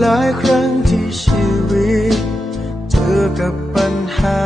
หลายครั้งที่ชีวิต เจอกับปัญหา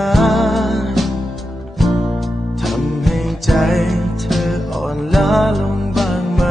ทำให้ใจเธออ่อนล้าลงบ้างไหม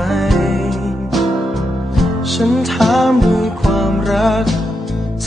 ฉันถามด้วยความรัก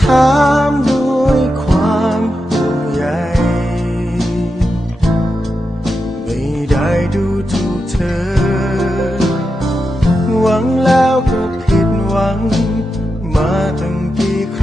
ถามด้วยความห่วงใยไม่ได้ดูถูกเธอ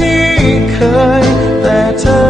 ที่เคยแต่เธอ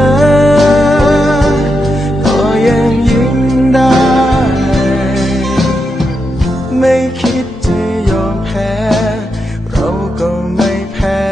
ก็ยังยิ้มได้ ไม่คิดจะยอมแพ้ เราก็ไม่แพ้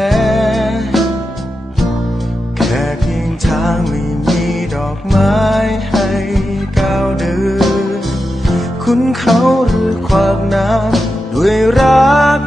แค่เพียงทางไม่มีดอกไม้ให้ก้าวเดิน คุณเขาหรือขวากน้ำด้วยรัก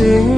ถึง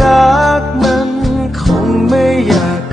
รักมันคงไม่อยาก